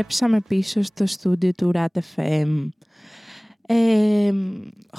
επιστρέψαμε πίσω στο στούντιο του RAT FM. Ε,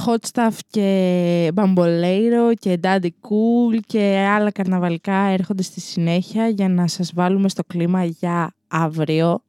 hot Stuff και Bambolero και Daddy Cool και άλλα καρναβαλικά έρχονται στη συνέχεια για να σας βάλουμε στο κλίμα για αύριο.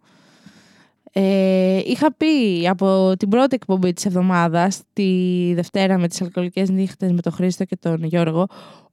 Ε, είχα πει από την πρώτη εκπομπή της εβδομάδας, τη Δευτέρα με τις αλκοολικές νύχτες με τον Χρήστο και τον Γιώργο,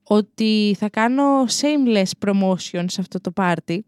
ότι θα κάνω shameless promotion σε αυτό το πάρτι.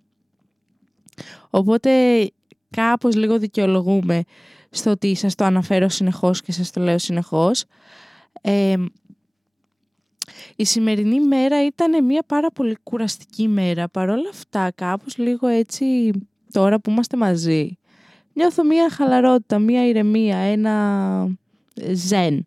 Οπότε κάπως λίγο δικαιολογούμε στο ότι σας το αναφέρω συνεχώς και σας το λέω συνεχώς. η σημερινή μέρα ήταν μια πάρα πολύ κουραστική μέρα. Παρόλα αυτά, κάπως λίγο έτσι τώρα που είμαστε μαζί, νιώθω μια χαλαρότητα, μια ηρεμία, ένα ζεν.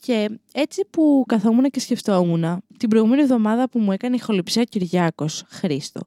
Και έτσι που καθόμουν και σκεφτόμουν, την προηγούμενη εβδομάδα που μου έκανε ηχοληψία ο Κυριάκος Χρήστο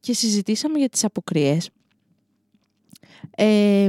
και συζητήσαμε για τις αποκριές, ε,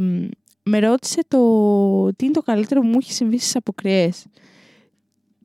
με ρώτησε το τι είναι το καλύτερο που μου έχει συμβεί στις αποκριές.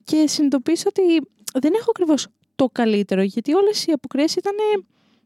Και συνειδητοποίησα ότι δεν έχω ακριβώς το καλύτερο, γιατί όλες οι αποκριές ήταν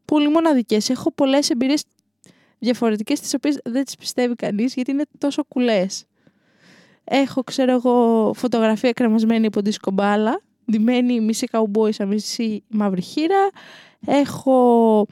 πολύ μοναδικές. Έχω πολλές εμπειρίες διαφορετικές, τις οποίες δεν τις πιστεύει κανείς, γιατί είναι τόσο κουλές. Έχω, ξέρω εγώ, φωτογραφία κρεμασμένη από τη σκομπάλα, ντυμένη μισή καουμπόι μισή μαύρη χείρα. Έχω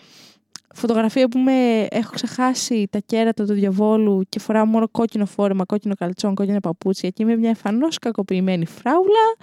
φωτογραφία που με έχω ξεχάσει τα κέρατα του διαβόλου και φοράω μόνο κόκκινο φόρεμα, κόκκινο καλτσόν, κόκκινα παπούτσια και είμαι μια εμφανώς κακοποιημένη φράουλα.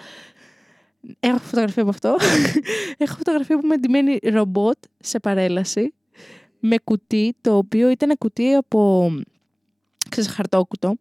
Έχω φωτογραφία από αυτό. έχω φωτογραφία που είμαι ντυμένη ρομπότ σε παρέλαση με κουτί, το οποίο ήταν κουτί από ξέρεις, χαρτόκουτο.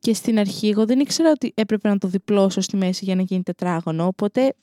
Και στην αρχή εγώ δεν ήξερα ότι έπρεπε να το διπλώσω στη μέση για να γίνει τετράγωνο. Οπότε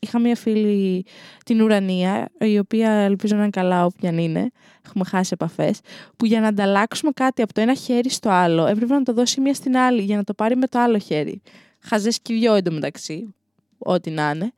είχα μια φίλη την Ουρανία, η οποία ελπίζω να είναι καλά όποιαν είναι, έχουμε χάσει επαφές, που για να ανταλλάξουμε κάτι από το ένα χέρι στο άλλο, έπρεπε να το δώσει μία στην άλλη για να το πάρει με το άλλο χέρι. Χαζές και δυο εντωμεταξύ, ό,τι να είναι.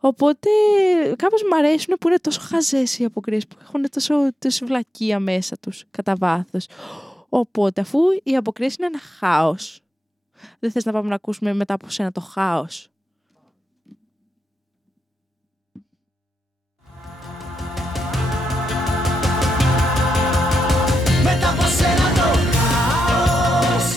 Οπότε κάπως μου αρέσουν που είναι τόσο χαζές οι αποκρίε, που έχουν τόσο, τόσο βλακεία μέσα τους κατά βάθος. Οπότε αφού οι αποκρίε είναι ένα χάος, δεν θες να πάμε να ακούσουμε μετά από σένα το χάος.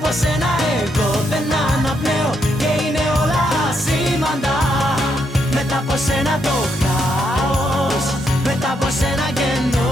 Από σένα εγώ δεν αναπνέω και είναι όλα σήμαντα Μετά από σένα το χάος, μετά από σένα κενό.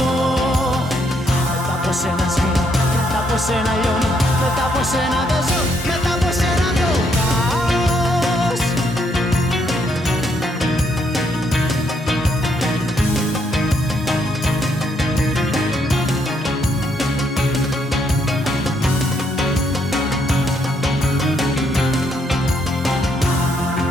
Μετά από σένα σβήνω, μετά από σένα λιώνω, μετά από σένα δεν ζω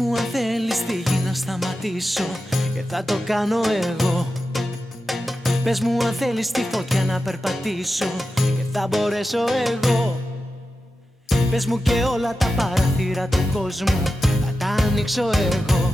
μου αν θέλεις τη γη να σταματήσω Και θα το κάνω εγώ. Πες μου αν θέλεις τη φωτιά να περπατήσω Και θα μπορέσω εγώ. Πες μου και όλα τα παραθύρα του κόσμου Θα τα ανοίξω εγώ.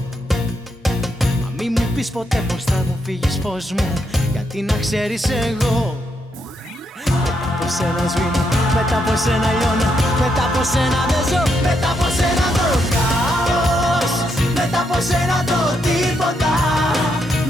Μα μη μου πεις ποτέ πως θα μου φύγεις φως μου Γιατί να ξέρεις εγώ. Μετά από σένα σβήνω, μετά από σένα λιώνω Μετά από σένα δεν ζω, μετά από από σένα το τίποτα.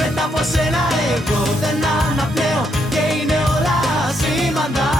Μετά από σένα εγώ δεν αναπνέω Και είναι όλα σήμαντα.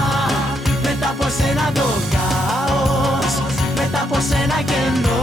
Μετά από σένα το χάος Μετά από σένα κενό.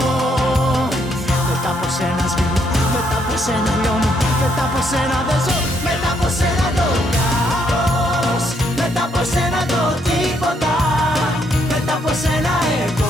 Μετά από σένα σβήνω, μετά από σένα λιώνω Μετά από σένα δεν ζω, μετά από σένα το χάος μετά από σένα το τίποτα. Μετά από σένα εγώ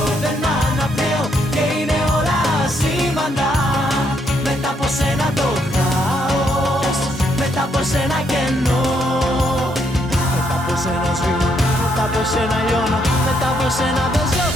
κενό Μετά από σένα σβήνω Μετά από σένα λιώνω Μετά από σένα δεν ζω.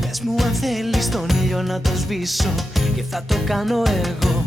Πες μου αν θέλεις τον ήλιο να το σβήσω Και θα το κάνω εγώ.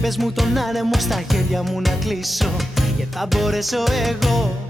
Πες μου τον άνεμο στα χέρια μου να κλείσω Και θα μπορέσω εγώ.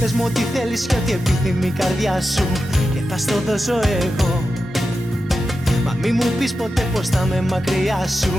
Πες μου ό,τι θέλεις και ό,τι επιθυμεί η καρδιά σου Και θα στο δώσω εγώ. Μα μη μου πεις ποτέ πως θα με μακριά σου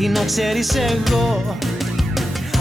τι να ξέρει εγώ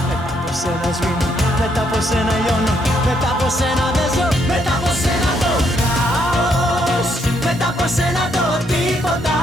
Μετά από σένα σβήνω Μετά από σένα λιώνω Μετά από σένα δεν ζω Μετά από σένα το χάος Μετά από σένα το τίποτα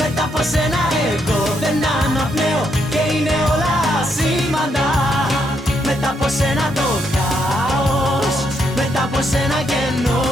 Μετά από σένα εγώ δεν αναπνέω Και είναι όλα σήμαντα Μετά από σένα το χάος Μετά από σένα κενό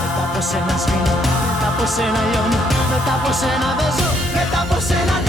Μετά από σένα σβήνω Μετά από σένα λιώνω Μετά από σένα δεν ζω Μετά από σένα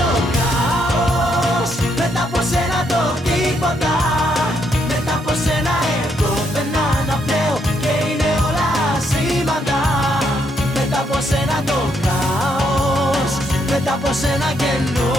Μετά από σένα κενό.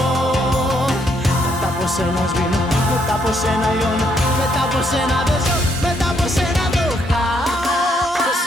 Μετά από σένα σβήνω, μετά από σένα λιώνω Μετά από σένα δεν ζω, μετά από σένα το χάος.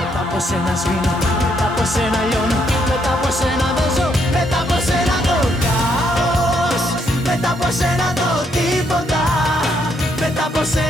Μετά από σένα σβήνω, μετά από σένα λιώνω Μετά από σένα δεν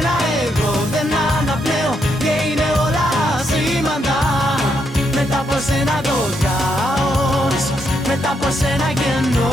Μετά από σένα εγώ δεν αναπνέω Και είναι όλα σήμαντα Μετά από σένα το χάος Μετά από σένα κενό.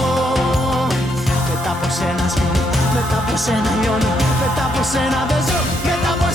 Μετά από σένα σβήνω, μετά από σένα λιώνω Μετά από σένα δεν ζω, μετά από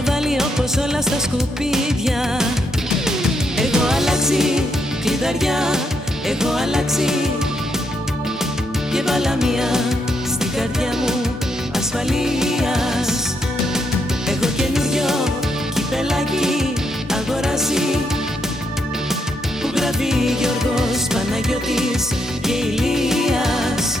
Φύγει Γιώργος, Παναγιώτης και Ηλίας.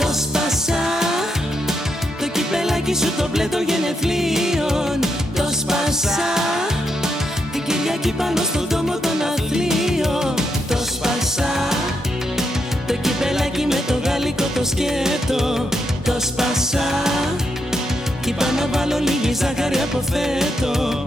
Το σπάσα Το κυπελάκι σου το μπλε των γενεθλίων. Το σπάσα Την Κυριακή πάνω στον τόμο των αθλίων. Το σπάσα Το κυπελάκι με το γαλλικό το σκέτο. Το σπάσα Είπα βάλω λίγη ζάχαρη αποθέτω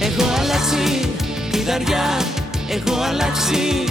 Έχω αλλάξει τη δαριά Έχω αλλάξει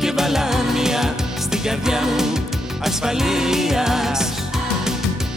και βαλάμια Στην καρδιά μου ασφαλείας.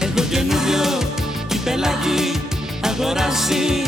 Έχω καινούριο κυπελάκι αγοράσει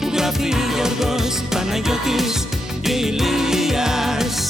Που γράφει Γιώργος Παναγιώτης και Ηλίας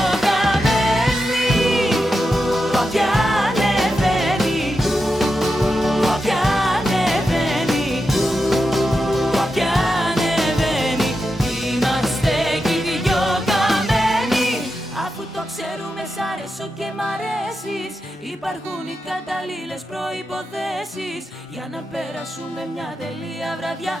αρέσω και μ' αρέσεις. Υπάρχουν οι καταλλήλες προϋποθέσεις. Για να περάσουμε μια τελεία βραδιά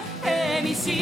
Εμείς οι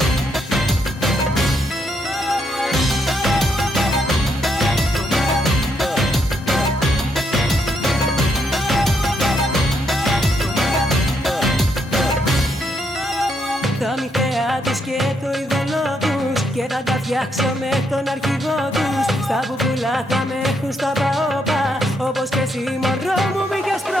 ψάξω με τον αρχηγό τους Στα βουβουλά θα με έχουν στα παόπα. Όπως και εσύ μωρό μου μπήκες πρώτα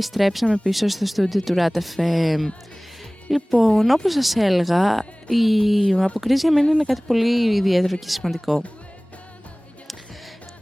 Επιστρέψαμε πίσω στο στούντιο του Rat FM. Λοιπόν, όπως σας έλεγα, η αποκρίση για μένα είναι κάτι πολύ ιδιαίτερο και σημαντικό.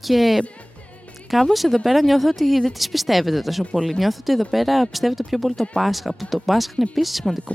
Και κάπως εδώ πέρα νιώθω ότι δεν τις πιστεύετε τόσο πολύ. Νιώθω ότι εδώ πέρα πιστεύετε πιο πολύ το Πάσχα, που το Πάσχα είναι επίσης σημαντικό.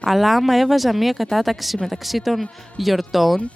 Αλλά άμα έβαζα μία κατάταξη μεταξύ των γιορτών,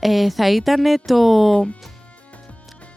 ε, θα ήταν το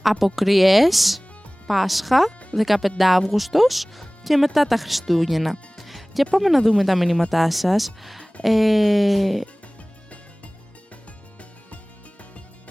αποκριές, Πάσχα, 15 Αύγουστος και μετά τα Χριστούγεννα. Και πάμε να δούμε τα μηνύματά σας. Ε,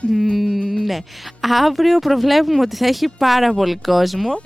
μ, ναι. Αύριο προβλέπουμε ότι θα έχει πάρα πολύ κόσμο.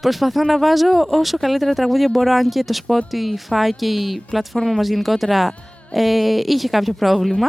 Προσπαθώ να βάζω όσο καλύτερα τραγούδια μπορώ, αν και το Spotify και η πλατφόρμα μας γενικότερα ε, είχε κάποιο πρόβλημα.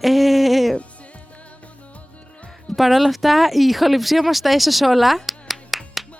Ε, Παρ' όλα αυτά, η ηχοληψία μας τα έσωσε όλα.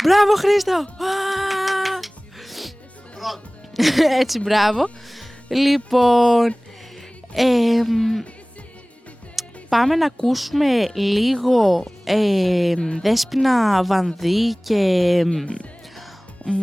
Μπράβο, Χρήστο! Α! Έτσι, μπράβο. Λοιπόν, εμ, πάμε να ακούσουμε λίγο εμ, Δέσποινα Βανδύ και μ,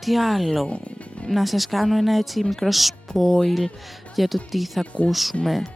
τι άλλο. Να σας κάνω ένα έτσι μικρό spoil για το τι θα ακούσουμε.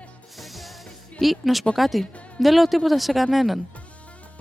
Ή να σου πω κάτι. Δεν λέω τίποτα σε κανέναν.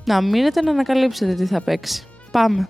Να μείνετε να ανακαλύψετε τι θα παίξει. Πάμε.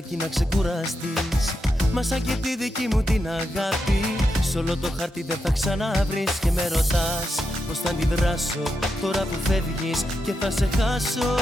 Λιγάκι να ξεκουραστείς. Μα σαν και τη δική μου την αγάπη Σ' όλο το χάρτη δεν θα ξαναβρεις. Και με ρωτάς πως θα αντιδράσω Τώρα που φεύγεις και θα σε χάσω.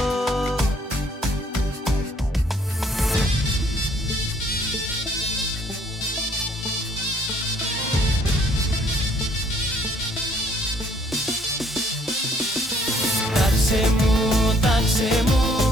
Τάξε μου, τάξε μου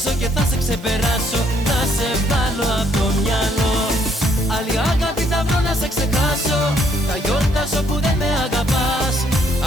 γλέντιζω και θα σε ξεπεράσω. Θα σε βγάλω από το μυαλό. Άλλη αγάπη θα βρω να σε ξεχάσω. Θα γιορτάσω που δεν με αγαπάς.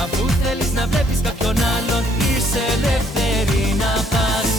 Αφού θέλεις να βλέπεις κάποιον άλλον Είσαι ελεύθερη να πας.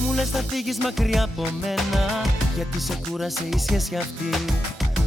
Μου λες θα φύγεις μακριά από μένα Γιατί σε κούρασε η σχέση αυτή.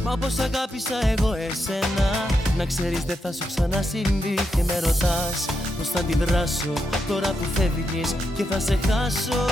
Μα όπως αγάπησα εγώ εσένα Να ξέρεις δεν θα σου ξανασυμβεί Και με ρωτάς πως θα αντιδράσω Τώρα που φεύγεις και θα σε χάσω.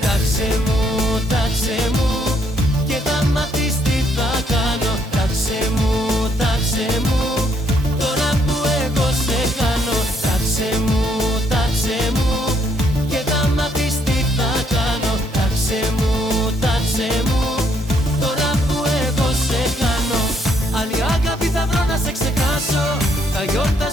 Τάξε μου, τάξε μου Και θα μάθεις τι θα κάνω. Τάξε μου, τάξε μου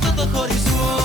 γιορτάσω αυτό το χωρισμό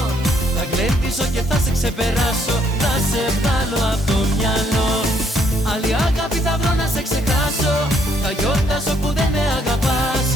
Θα γλέντισω και θα σε ξεπεράσω. Θα σε βγάλω από το μυαλό. Άλλη αγάπη θα βρω να σε ξεχάσω. Θα γιορτάσω που δεν με αγαπάς.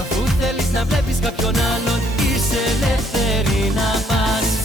Αφού θέλεις να βλέπεις κάποιον άλλον Είσαι ελεύθερη να πας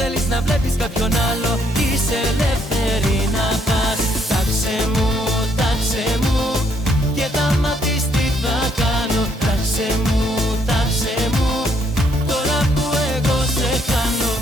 θέλεις να βλέπεις κάποιον άλλο. Είσαι ελεύθερη να πας. Τάξε μου, τάξε μου. Και θα μάθεις τι θα κάνω. Τάξε μου, τάξε μου. Τώρα που εγώ σε χάνω.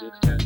Hotel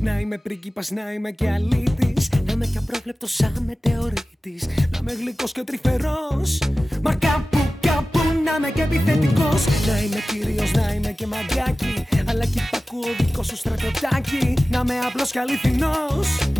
Να είμαι πρίγκιπας, να είμαι και αλήτης. Να είμαι και απρόβλεπτος σαν μετεωρίτης. Να είμαι γλυκός και τρυφερός. Μα κάπου κάπου να είμαι και επιθετικός. Να είμαι κύριος, να είμαι και μαγκάκι Αλλά κι υπακούω δικός σου στρατιωτάκι. Να είμαι απλός και αληθινός.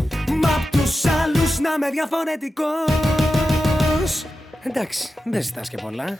Μα απ' τους άλλους να είμαι διαφορετικός. Εντάξει, δεν ζητάς και πολλά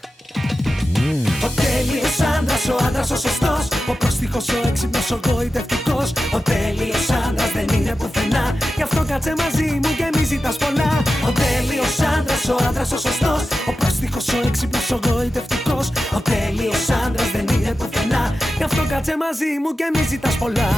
ο τέλειος άντρας, ο άντρας ο σωστός Ο πρόστιχος, ο έξυπνος, ο γοητευτικός. Ο τέλειος άντρας δεν είναι πουθενά Γι' αυτό κάτσε μαζί μου και μη ζητάς πολλά. Ο τέλειος άντρας, ο άντρας ο σωστός Ο πρόστιχος, ο έξυπνος, ο γοητευτικός. Ο τέλειος άντρας δεν είναι πουθενά Γι' αυτό κάτσε μαζί μου και μη ζητάς πολλά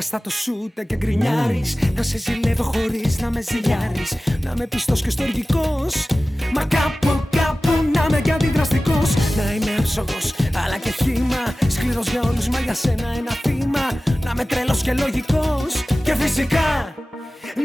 Να μην είμαστε το σούτε και γκρινιάρεις. Να σε ζηλεύω χωρίς να με ζηλιάρεις. Να είμαι πιστός και στοργικός. Μα κάπου κάπου να είμαι και αντιδραστικός. Να είμαι έψογος αλλά και χήμα Σκληρός για όλους μα για σένα ένα θύμα. Να είμαι τρελός και λογικός. Και φυσικά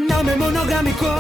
να είμαι μονογαμικός.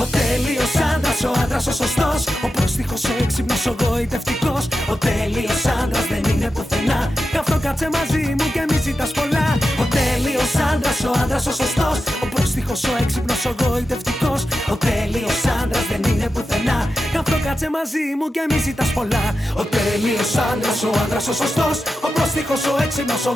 Ο τέλειος άντρας, ο άντρας ο σωστός. Ο πρόστιχος, ο έξυπνος, ο γοητευτικός. Ο τέλειος άντρας δεν είναι πουθενά Γι' αυτό κάτσε μαζί μου και μη ζητάς πολλά. Ο τέλειος άντρας, ο άντρας ο σωστός. Ο πρόστιχος, ο έξυπνος, ο γοητευτικός. Ο τέλειος άντρας δεν είναι πουθενά Γι' αυτό κάτσε μαζί μου και μη ζητάς πολλά. Ο τέλειος άντρας, ο άντρας ο σωστός. Ο πρόστιχος, ο έξυπνος, ο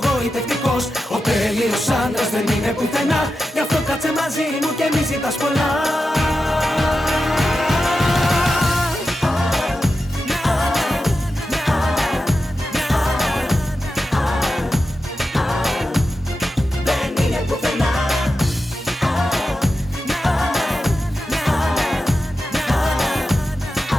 γοητευτικός. Ο τέλειος άντρας δεν είναι πουθενά. Γι' αυτό κάτσε μαζί μου και μη ζητάς πολλά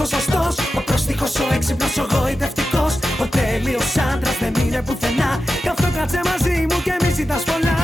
ο άντρας ο σωστός Ο πρόστιχος, ο έξυπνος, ο γοητευτικός. Ο τέλειος άντρας δεν είναι πουθενά. Γι' αυτό κάτσε μαζί μου και μη ζητάς πολλά.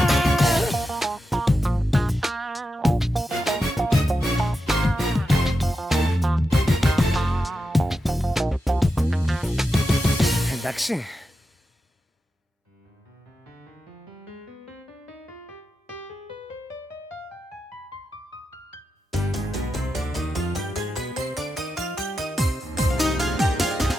Εντάξει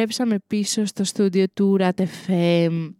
επιστρέψαμε πίσω στο στούντιο του RATFM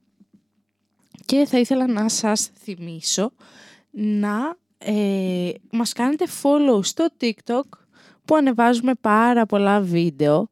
και θα ήθελα να σας θυμίσω να ε, μας κάνετε follow στο TikTok που ανεβάζουμε πάρα πολλά βίντεο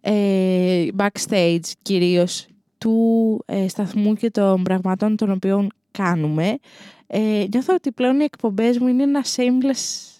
ε, backstage κυρίως του ε, σταθμού και των πραγμάτων των οποίων κάνουμε. Ε, νιώθω ότι πλέον οι εκπομπές μου είναι ένα shameless,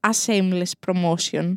a shameless promotion.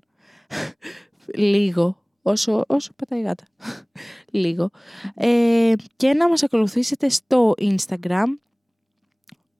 Λίγο. Όσο, όσο πατάει η γάτα. Λίγο. Ε, και να μας ακολουθήσετε στο Instagram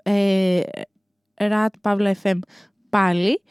ε, rat Pavla FM πάλι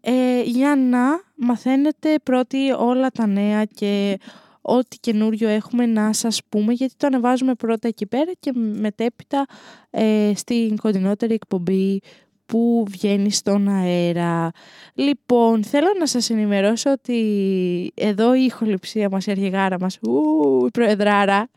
ε, για να μαθαίνετε πρώτοι όλα τα νέα και ό,τι καινούριο έχουμε να σας πούμε γιατί το ανεβάζουμε πρώτα εκεί πέρα και μετέπειτα ε, στην κοντινότερη εκπομπή που βγαίνει στον αέρα. Λοιπόν, θέλω να σας ενημερώσω ότι εδώ η ηχοληψία μας, η αρχηγάρα μας, ου, η προεδράρα,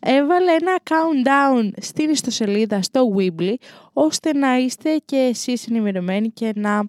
έβαλε ένα countdown στην ιστοσελίδα στο Weebly, ώστε να είστε και εσείς ενημερωμένοι και να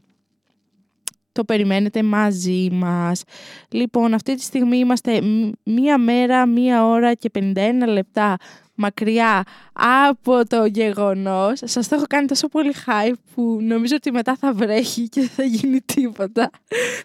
το περιμένετε μαζί μας. Λοιπόν, αυτή τη στιγμή είμαστε μ- μία μέρα, μία ώρα και 51 λεπτά μακριά από το γεγονός. Σας το έχω κάνει τόσο πολύ hype που νομίζω ότι μετά θα βρέχει και δεν θα γίνει τίποτα.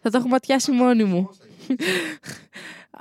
θα το έχω ματιάσει μόνη μου.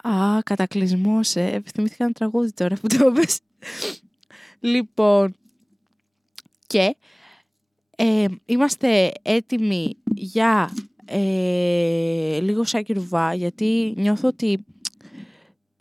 Α, κατακλυσμός, ε. Επιθυμήθηκα ένα τραγούδι τώρα που το πες. λοιπόν, και ε, είμαστε έτοιμοι για ε, λίγο Σάκη Ρουβά, γιατί νιώθω ότι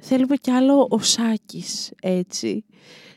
θέλουμε κι άλλο ο Σάκης, έτσι.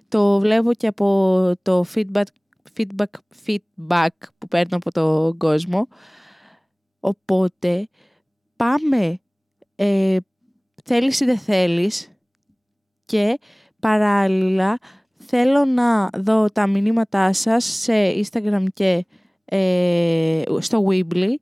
Το βλέπω και από το feedback, feedback, feedback που παίρνω από τον κόσμο. Οπότε, πάμε, ε, θέλεις ή δεν θέλεις και παράλληλα θέλω να δω τα μηνύματά σας σε Instagram και ε, στο Weebly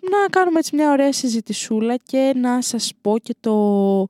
να κάνουμε έτσι μια ωραία συζητησούλα και να σας πω και το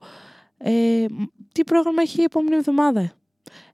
ε, τι πρόγραμμα έχει η επόμενη εβδομάδα.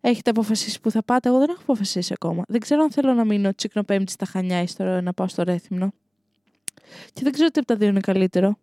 Έχετε αποφασίσει που θα πάτε. Εγώ δεν έχω αποφασίσει ακόμα. Δεν ξέρω αν θέλω να μείνω τσίκνο πέμπτη στα Χανιά ή στο, να πάω στο Ρέθυμνο. Και δεν ξέρω τι από τα δύο είναι καλύτερο.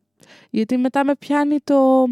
Γιατί μετά με πιάνει το...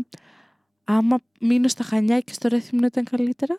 Άμα μείνω στα Χανιά και στο Ρέθυμνο ήταν καλύτερα;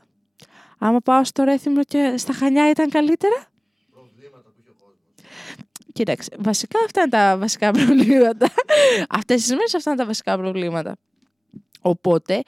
Άμα πάω στο Ρέθυμνο και στα Χανιά ήταν καλύτερα; Κοίταξε, βασικά αυτά είναι τα βασικά προβλήματα. Αυτές τις μέρες αυτά είναι τα βασικά προβλήματα. Οπότε,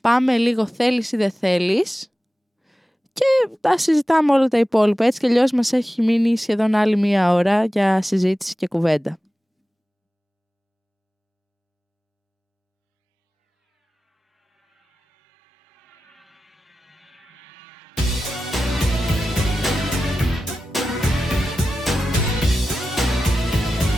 πάμε λίγο θέλεις ή δεν θέλεις και τα συζητάμε όλα τα υπόλοιπα. Έτσι κι αλλιώς μας έχει μείνει σχεδόν άλλη μία ώρα για συζήτηση και κουβέντα.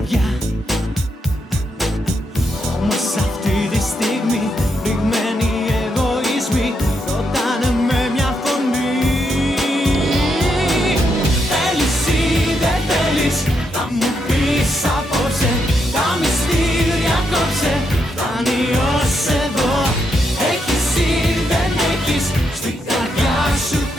Yeah.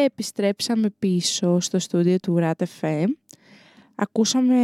Και επιστρέψαμε πίσω στο στούντιο του Rat FM. Ακούσαμε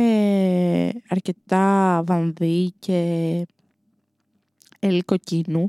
αρκετά βανδύ και ελικοκίνου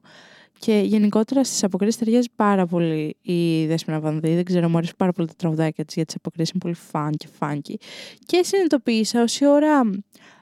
και γενικότερα στις αποκρίσεις ταιριάζει πάρα πολύ η Δέσποινα Βανδύ. Δεν ξέρω, μου αρέσει πάρα πολύ τα τραγουδάκια της για τις αποκρίσεις, είναι πολύ φαν και φάνκι. Και συνειδητοποίησα όση ώρα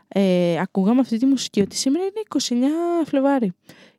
ε, ακούγαμε αυτή τη μουσική ότι σήμερα είναι 29 Φλεβάρι.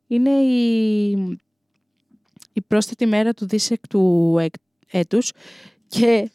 Είναι η, η πρόσθετη μέρα του δίσεκτου εκ- έτους και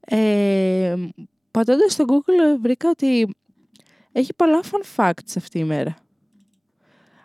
ε, πατώντας στο Google βρήκα ότι έχει πολλά fun facts αυτή η μέρα.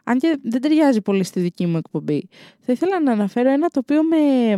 Αν και δεν ταιριάζει πολύ στη δική μου εκπομπή. Θα ήθελα να αναφέρω ένα το οποίο με,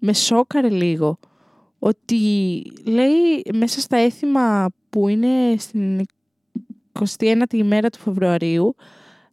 με σόκαρε λίγο. Ότι λέει μέσα στα έθιμα που είναι στην 21η ημέρα του Φεβρουαρίου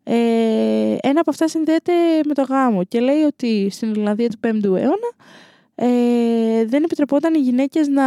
ε, ένα από αυτά συνδέεται με το γάμο και λέει ότι στην Ιρλανδία του 5ου αιώνα ε, δεν επιτρεπόταν οι γυναίκες να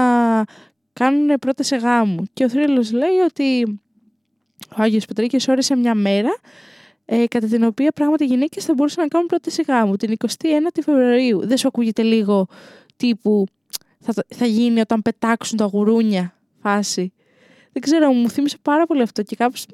κάνουν πρόταση γάμου. Και ο θρύλος λέει ότι ο Άγιος Πατρίκης όρισε μια μέρα ε, κατά την οποία πράγματι οι γυναίκες θα μπορούσαν να κάνουν πρόταση γάμου την 29η Φεβρουαρίου. Δεν σου ακούγεται λίγο τύπου θα, το- θα γίνει όταν πετάξουν τα γουρούνια φάση. Δεν ξέρω, μου θύμισε πάρα πολύ αυτό και κάπως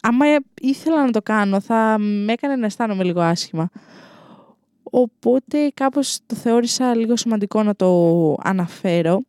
άμα ήθελα να το κάνω θα με έκανε να αισθάνομαι λίγο άσχημα. Οπότε κάπως το θεώρησα λίγο σημαντικό να το αναφέρω.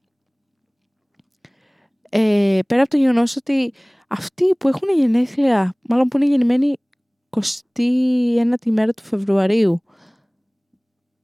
Ε, πέρα από το γεγονός ότι αυτοί που έχουν γενέθλια, μάλλον που είναι γεννημένοι 21η μέρα του Φεβρουαρίου,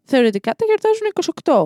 θεωρητικά τα γιορτάζουν 28.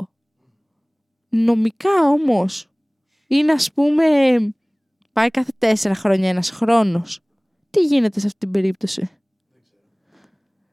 Νομικά όμως, είναι ας πούμε, πάει κάθε τέσσερα χρόνια ένας χρόνος. Τι γίνεται σε αυτή την περίπτωση;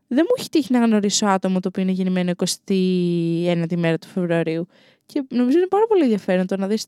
Δεν μου έχει τύχει να γνωρίσω άτομο το οποίο είναι γεννημένο 21η μέρα του Φεβρουαρίου. Και νομίζω είναι πάρα πολύ ενδιαφέρον το να δεις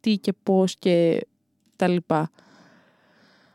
τι και πώς και τα λοιπά.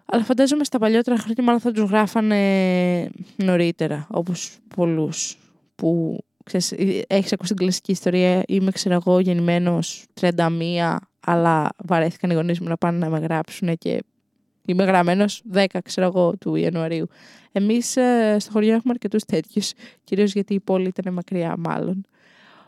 Αλλά φαντάζομαι στα παλιότερα χρόνια μάλλον θα τους γράφανε νωρίτερα, όπως πολλούς που ξέρεις, ε, έχεις ακούσει την κλασική ιστορία, είμαι ξέρω εγώ γεννημένος 31, αλλά βαρέθηκαν οι γονείς μου να πάνε να με γράψουν και είμαι γραμμένος 10 ξέρω εγώ του Ιανουαρίου. Εμείς ε, στο χωριό έχουμε αρκετούς τέτοιους, κυρίως γιατί η πόλη ήταν μακριά μάλλον.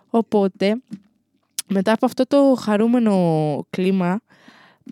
Οπότε, μετά από αυτό το χαρούμενο κλίμα,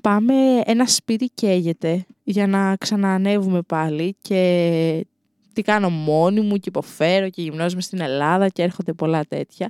πάμε ένα σπίτι καίγεται για να ξαναανέβουμε πάλι και τι κάνω μόνη μου και υποφέρω και γυμνάζομαι στην Ελλάδα και έρχονται πολλά τέτοια.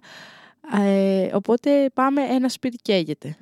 Ε, οπότε πάμε ένα σπίτι καίγεται.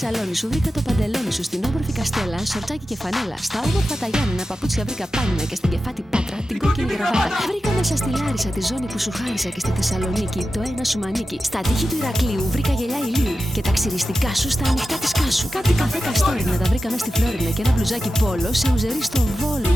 σαλόνι σου, βρήκα το παντελόνι σου στην όμορφη καστέλα, σορτσάκι και φανέλα. Στα όμορφα τα Γιάννενα, παπούτσια βρήκα πάνινα και στην κεφάτη πάτρα την κόκκινη γραβάτα. Βρήκα μέσα στη Λάρισα τη ζώνη που σου χάρισα και στη Θεσσαλονίκη το ένα σου μανίκι. Στα τείχη του Ηρακλείου βρήκα γελιά ηλίου και τα ξυριστικά σου στα ανοιχτά της κάσου. Κάτι καφέ καστόρι τα βρήκα μέσα στη Φλόρινα και ένα μπλουζάκι πόλο σε ουζερί στο βόλο.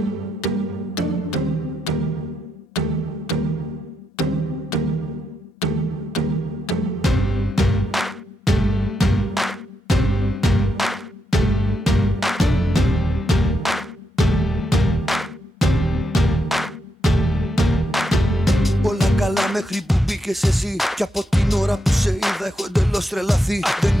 Μπήκες εσύ Και από την ώρα που σε είδα έχω εντελώς τρελαθεί. Δεν είναι του γούστου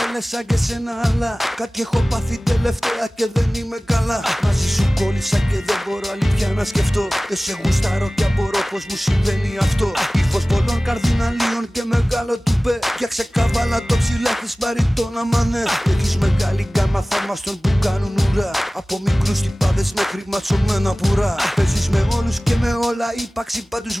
μου κοπέλες σαν και σένα αλλά Κάτι έχω πάθει τελευταία και δεν είμαι καλά. Μαζί σου κόλλησα και δεν μπορώ αλήθεια να σκεφτώ. Και σε γουστάρω και απορώ πως μου συμβαίνει αυτό. Ύφος πολλών καρδιναλίων και μεγάλο τουπέ. Φτιάξε καβάλα το ψηλά της μπαριτόνα μανέ Έχεις μεγάλη γκάμα θαυμαστών που κάνουν ουρά. Από μικρούς τυπάδες μέχρι ματσωμένα πουρά. Παίζεις με όλους και με όλα ύπαρξη πάντους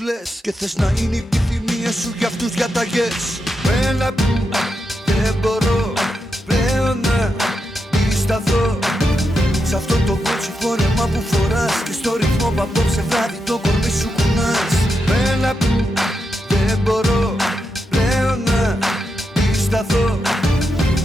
λες. Και θες να είναι οι επιθυμίες σου για αυτούς διαταγές Έλα που δεν μπορώ. πλέον να σταθώ. Σ' αυτό το κότσι φόρεμα που φοράς Και στο ρυθμό που απόψε βράδυ το κορμί σου κουνάς. Έλα που δεν μπορώ πλέον να σταθώ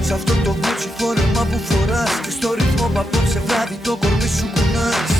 Σ' αυτό το κότσι φόρεμα που φοράς Και στο ρυθμό που απόψε βράδυ το κορμί σου κουνάς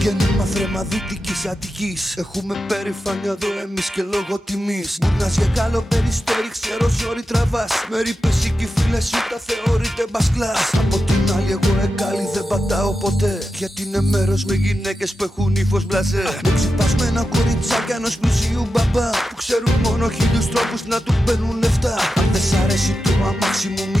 Γέννημα θρέμα δυτικής Αττικής. Έχουμε περηφάνεια εδώ εμείς και λόγω τιμής. Γουρνάς για καλό περιστέρι ξέρω ζόρι τραβάς. Με ρήπες ή και φίλες σου τα θεωρείτε μπασκλάς. Από την άλλη εγώ εκάλι δεν πατάω ποτέ. Γιατί είναι μέρος με γυναίκες που έχουν ύφος μπλαζέ. Με ξυπασμένα κοριτσάκια ενός πλουσίου μπαμπά Που ξέρουν μόνο χίλιους τρόπους να του παίρνουν λεφτά. Αν δεν σ' αρέσει το αμάξι μου μη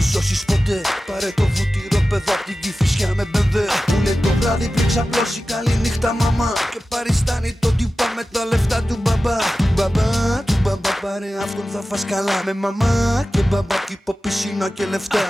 σώσεις ποτέ. Πάρε το βουτυρό παιδά απ' την κυφισιά με μπεμβέ Που λέει το βράδυ πριν ξαπλώσει καλή νύχτα μαμά. Και παριστάνει το τύπα με τα λεφτά του μπαμπά. Του μπαμπά, του μπαμπά πάρε αυτόν θα φας καλά. Με μαμά και μπαμπά και πισίνα και λεφτά.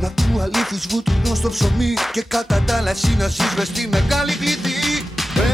Να του αλήθεις βούτυνο στο ψωμί. Και κατά τα άλλα εσύ να ζεις μες στη μεγάλη πληθή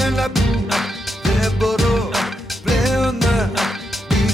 Έλα που δεν μπορώ πλέον να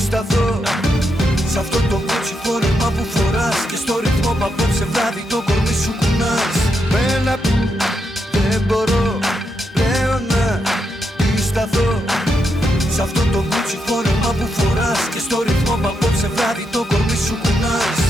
σταθώ Σ' αυτό το κότσι φόρεμα που φοράς. Και στο ρυθμό που απόψε βράδυ το κορμί αυτό το κότσι φόρεμα που φοράς. Και στο ρυθμό που απόψε βράδυ το κορμί σου κουνάς.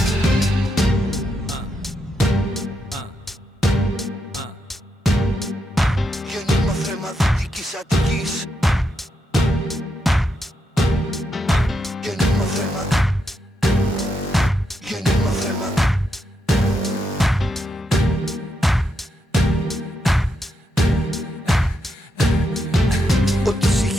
Γέννημα θρέμα δυτικής Αττικής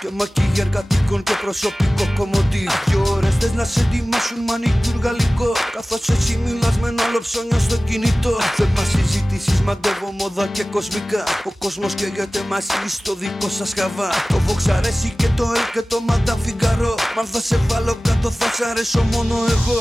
Και μακίγια εργατικών και προσωπικό κομμωτή. Δυο ώρες θες να σε ετοιμάσουν μανικιούρ γαλλικό. Καθώς εσύ μιλάς με ένα άλλο ψώνιο στο κινητό. Θέμα συζητήσεις μαντεύω μόδα και κοσμικά. Ο κόσμος καίγεται μαζί στο δικό σας χαβά. Το Vox αρέσει και το L και το Madame Figaro. Μα αν θα σε βάλω κάτω θα σ' αρέσω μόνο εγώ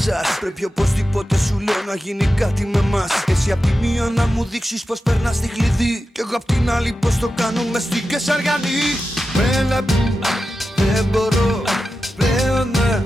απόψε φυσάς Πρέπει οπωσδήποτε σου λέω να γίνει κάτι με μας. Εσύ απ' τη μία να μου δείξεις πως περνάς τη κλειδί Κι εγώ απ' την άλλη πως το κάνουμε στην Κεσαριανή. Έλα που δεν μπορώ πλέον να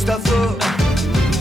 σταθώ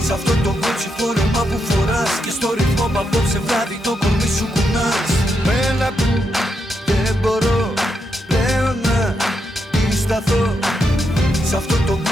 Σ' αυτό το κότσι φόρεμα που φοράς Και στο ρυθμό που απόψε βράδυ το κορμί σου κουνάς. Έλα που δεν μπορώ πλέον να σταθώ Σ' αυτό το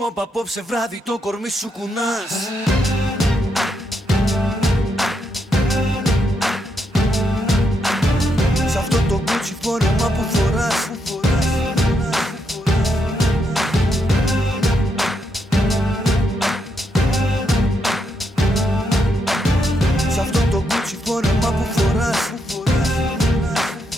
Και στο ρυθμό που απόψε βράδυ το κορμί σου κουνάς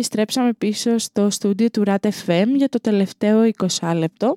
Επιστρέψαμε πίσω στο στούντιο του RAT FM για το τελευταίο 20 λεπτό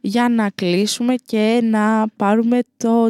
για να κλείσουμε και να πάρουμε το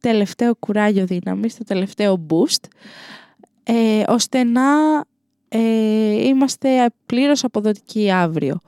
τελευταίο κουράγιο δύναμης, το τελευταίο boost ε, ώστε να ε, είμαστε πλήρως αποδοτικοί αύριο.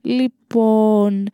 Λοιπόν,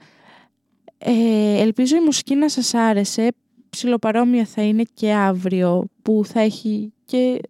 Ε, ελπίζω η μουσική να σας άρεσε. Ψιλοπαρόμοια θα είναι και αύριο που θα έχει και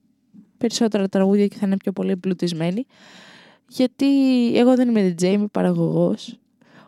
περισσότερα τραγούδια και θα είναι πιο πολύ εμπλουτισμένη. Γιατί εγώ δεν είμαι DJ, είμαι παραγωγός.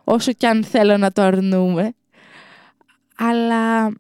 Όσο και αν θέλω να το αρνούμε. Αλλά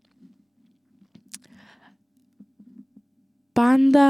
πάντα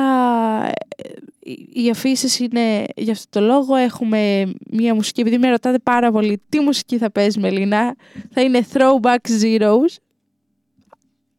ε, οι- οι αφήσεις είναι για αυτό το λόγο. Έχουμε μία μουσική, επειδή με ρωτάτε πάρα πολύ τι μουσική θα παίζει Μελίνα, θα είναι Throwback Zeros.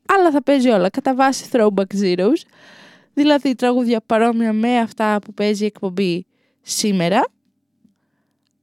Αλλά θα παίζει όλα, κατά βάση Throwback Zeros. Δηλαδή τραγούδια παρόμοια με αυτά που παίζει η εκπομπή σήμερα.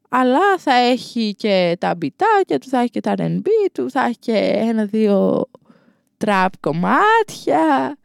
Αλλά θα έχει και τα μπιτάκια του, θα έχει και τα R&B του, θα έχει και ένα-δύο τραπ κομμάτια.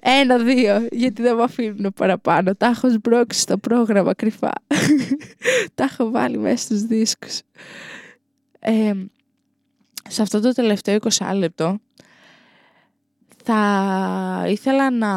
Ένα-δύο, γιατί δεν με αφήνουν παραπάνω. Τα έχω σμπρώξει στο πρόγραμμα κρυφά. Τα έχω βάλει μέσα στους δίσκους. Ε, σε αυτό το τελευταίο 20 λεπτό θα ήθελα να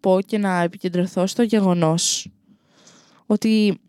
πω και να επικεντρωθώ στο γεγονός ότι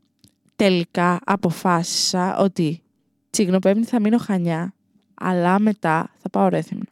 τελικά αποφάσισα ότι τσιγνοπέμπτη θα μείνω χανιά, αλλά μετά θα πάω ρέθυμνο.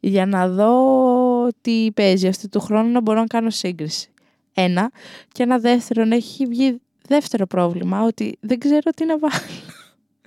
Για να δω τι παίζει αυτή του χρόνου να μπορώ να κάνω σύγκριση. Ένα. Και ένα δεύτερο, έχει βγει δεύτερο πρόβλημα, ότι δεν ξέρω τι να βάλω.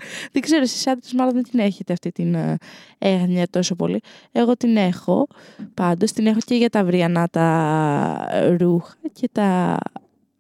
δεν ξέρω, εσείς άντρες μάλλον δεν την έχετε αυτή την ε, έγνοια τόσο πολύ. Εγώ την έχω, πάντως την έχω και για τα αυριανά τα ρούχα και τα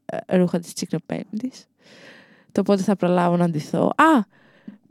ε, ρούχα της Τσικνοπέμπτης. Το πότε θα προλάβω να ντυθώ. Α,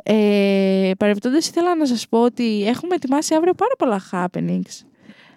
ε, παρεμπιπτόντως ήθελα να σας πω ότι έχουμε ετοιμάσει αύριο πάρα πολλά happenings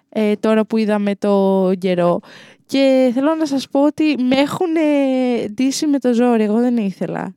ε, τώρα που είδαμε το καιρό και θέλω να σας πω ότι με έχουν ντύσει με το ζόρι, εγώ δεν ήθελα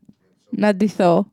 να ντυθώ.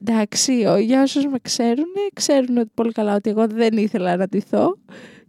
Εντάξει, ο- για όσους με ξέρουν, ξέρουν ότι πολύ καλά ότι εγώ δεν ήθελα να ντυθώ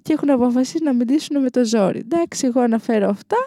και έχουν αποφασίσει να με ντύσουν με το ζόρι. Εντάξει, εγώ αναφέρω αυτά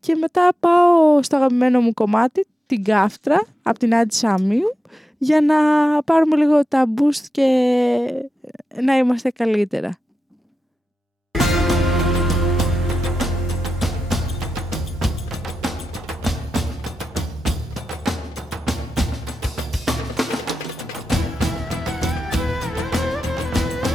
και μετά πάω στο αγαπημένο μου κομμάτι, την κάφτρα, από την Άντι Σαμίου, για να πάρουμε λίγο τα boost και να είμαστε καλύτερα.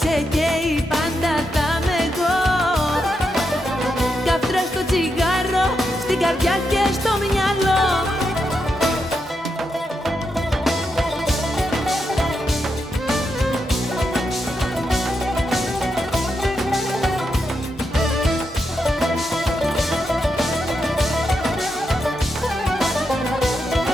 Σε καίει πάντα θα είμαι εγώ Καύτρα στο τσιγάρο, στην καρδιά και στο μυαλό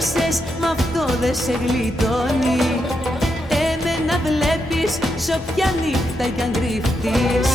κλείδωσες, μ' αυτό δεν σε γλιτώνει. Εμένα βλέπεις, σ' όποια νύχτα κι αν κρυφτείς.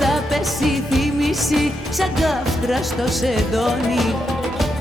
Θα πέσει η θύμηση σαν κάφτρα στο σεντόνι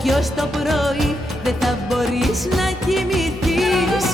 Κι ως το πρωί δεν θα μπορείς να κοιμηθείς.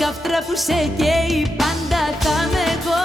Καύτρα που σε καίει πάντα θα είμαι εγώ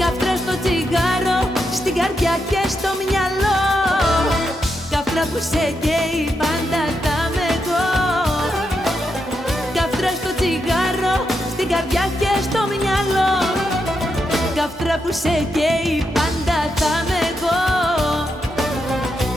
Καύτρα στο τσιγάρο, στην καρδιά και στο μυαλό. Καύτρα που σε καίει καυτρά που σε καίει πάντα θα με εγώ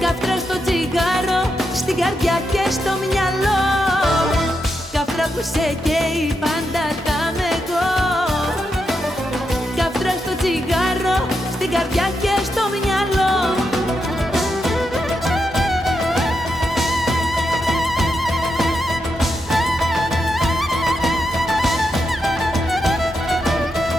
Καυτρά στο τσιγάρο, στην καρδιά και στο μυαλό. Καυτρά που σε καίει πάντα θα με εγώ Καυτρά στο τσιγάρο, στην καρδιά και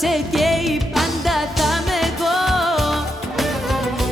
σε καίει πάντα θα με εγώ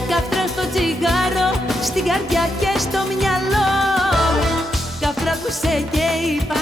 Καφτρά στο τσιγάρο, στην καρδιά και στο μυαλό. Καφτρά που σε καίει πάντα.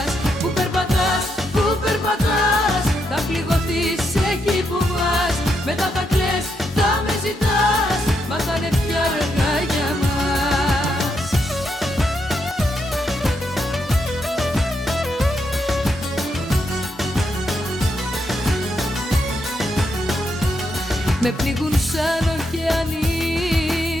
με πνίγουν σαν ωκεανοί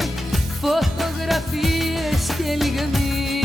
φωτογραφίες και λιγμοί.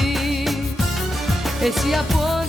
Εσύ από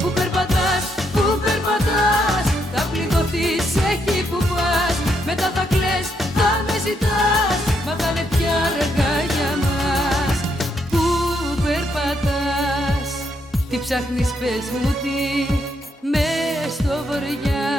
Που περπατάς, που περπατάς. Θα πληγωθείς που πας. Μετά θα κλαις, θα με Μα πια για μας. Που περπατάς. Τι ψάχνεις πες μου τι; Μες στο βοριά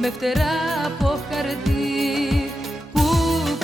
Με φτερά από χαρτί. Που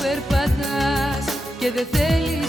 περπατάς και δεν θέλεις.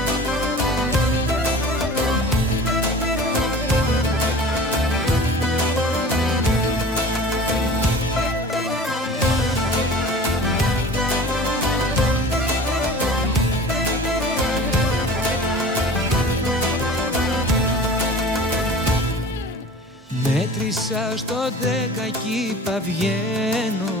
δέκα εκεί παβγαίνω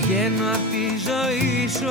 Βγαίνω. Απ' τη ζωή σου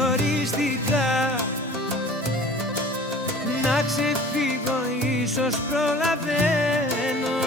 Να ξεφύγω ίσως προλαβαίνω.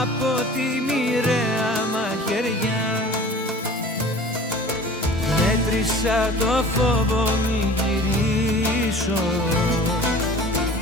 Από τη μοιραία μαχαιριά. Μέτρησα το φόβο μη γυρίσω.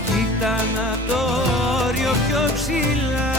Κοίτα να το όριο πιο ψηλά.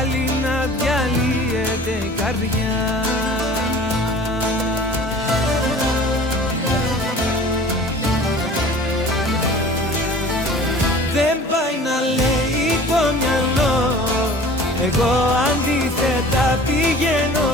πάλι να διαλύεται η καρδιά. Δεν πάει να λέει το μυαλό. Εγώ αντίθετα πηγαίνω.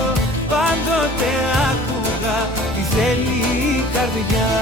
Πάντοτε άκουγα τη θέλει η καρδιά.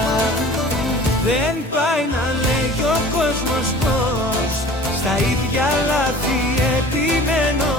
Δεν πάει να λέει ο κόσμος πως Στα ίδια λάθη επιμένω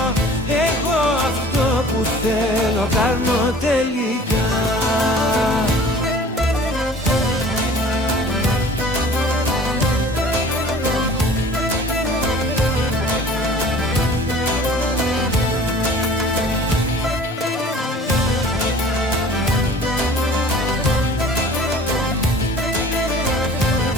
θέλω κάνω τελικά.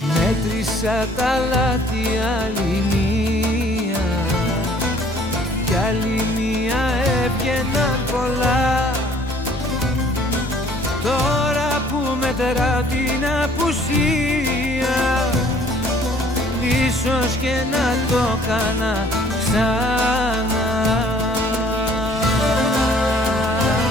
Μέτρησα τα λάθη την απουσία. Ίσως και να το κάνα ξανά.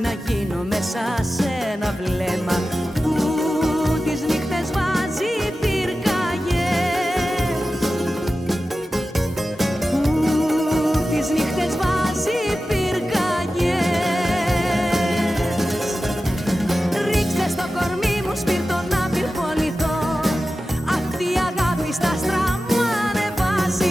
Να γίνω μέσα σε ένα βλέμμα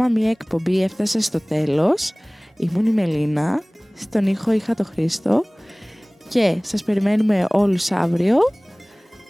ακόμα μία εκπομπή έφτασε στο τέλος. Ήμουν η Μελίνα, στον ήχο είχα το Χρήστο και σας περιμένουμε όλους αύριο.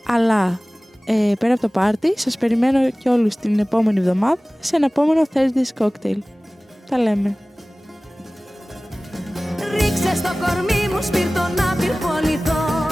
Αλλά ε, πέρα από το πάρτι, σας περιμένω και όλους την επόμενη εβδομάδα σε ένα επόμενο Thursday's Cocktail. Τα λέμε. Ρίξε στο κορμί μου σπίρτο να πυρποληθώ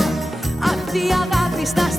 Αυτή η αγάπη στα